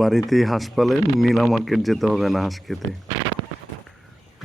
বাড়িতেই হাঁস পালে নীলা মার্কেট যেতে হবে না হাঁস খেতে।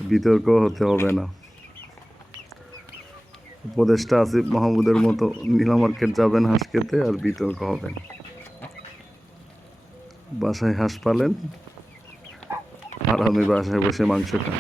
বিতর্ক হতে হবে না। উপদেষ্টা আসিফ মাহমুদের মতো নীলা মার্কেট যাবেন হাঁস খেতে আর বিতর্ক হবেন বাসায় হাঁস পালেন আর আমি বাসায় বসে মাংস খান।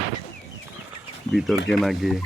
বিতর্কে না গিয়ে।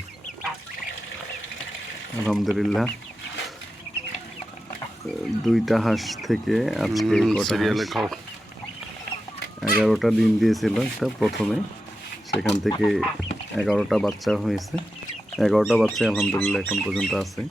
আলহামদুলিল্লাহ। দুইটা হাঁস থেকে আজকে কটা এগারোটা ডিম দিয়েছিল একটা প্রথমে। সেখান থেকে এগারোটা বাচ্চা হয়েছে। এগারোটা বাচ্চা আলহামদুলিল্লাহ এখন পর্যন্ত আছে।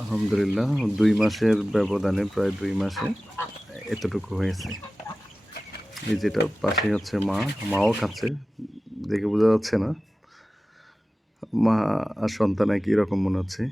আলহামদুলিল্লাহ, দুই মাসের ব্যবধানে, প্রায় দুই মাসে এতটুকু হয়েছে। এই যেটা পাশে হচ্ছে মা, মাও খাচ্ছে, দেখে বোঝা যাচ্ছে না। মা আর সন্তান একই রকম মনে হচ্ছে?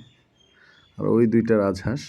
আর ওই দুইটা রাজহাঁস,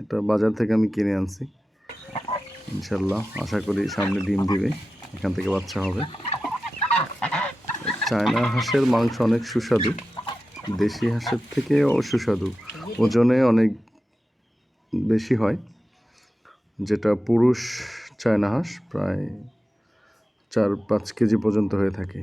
এটা বাজার থেকে আমি কিনে আনছি। ইনশাল্লাহ আশা করি সামনে ডিম দিবে। এখান থেকে বাচ্চা হবে। চায়না হাঁসের মাংস অনেক সুস্বাদু। দেশি হাঁসের থেকেও সুস্বাদু। ওজনে অনেক বেশি হয়। যেটা পুরুষ চায়না হাঁস প্রায় চার পাঁচ কেজি পর্যন্ত হয়ে থাকে।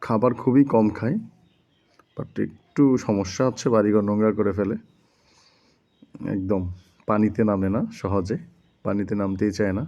খাবার খুবই কম খায়, বাট একটু সমস্যা হচ্ছে বাড়িঘর নোংরা করে ফেলে। একদম। পানিতে নামে না সহজে, পানিতে নামতেই চায় না।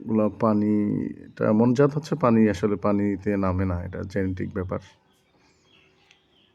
ওগুলা পানি এটা এমন জাত হচ্ছে পানি আসলে পানিতে নামে না, এটা জেনেটিক ব্যাপার।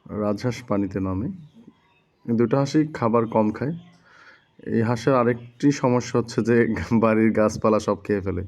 রাজহাঁস পানিতে নামে। দুটো হাঁসই খাবার কম খায়। এই হাঁসের আরেকটি সমস্যা হচ্ছে যে, বাড়ির গাছপালা সব খেয়ে ফেলে।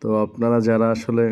তো আপনারা যারা আসলে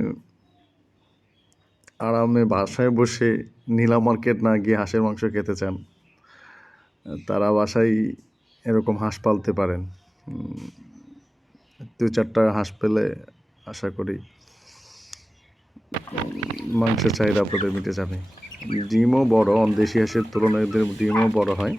আরামে বাসায় বসে নীলা মার্কেট না গিয়ে হাঁসের মাংস খেতে চান। তারা বাসায় এরকম হাঁস পালতে পারেন। দু চারটা হাঁস পেলে আশা করি মাংসের চাহিদা আপনাদের মিটে যাবে। ডিমও বড়, দেশি হাঁসের তুলনায় ডিমও বড় হয়,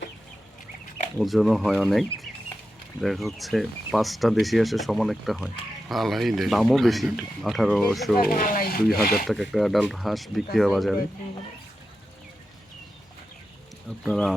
ওজনও হয় অনেক। দেখা হচ্ছে পাঁচটা দেশি হাঁসের সমান একটা হয়। দামও বেশি আঠারোশো দুই হাজার টাকা একটা অ্যাডাল্ট হাঁস বিক্রি হয় বাজারে। আপনারা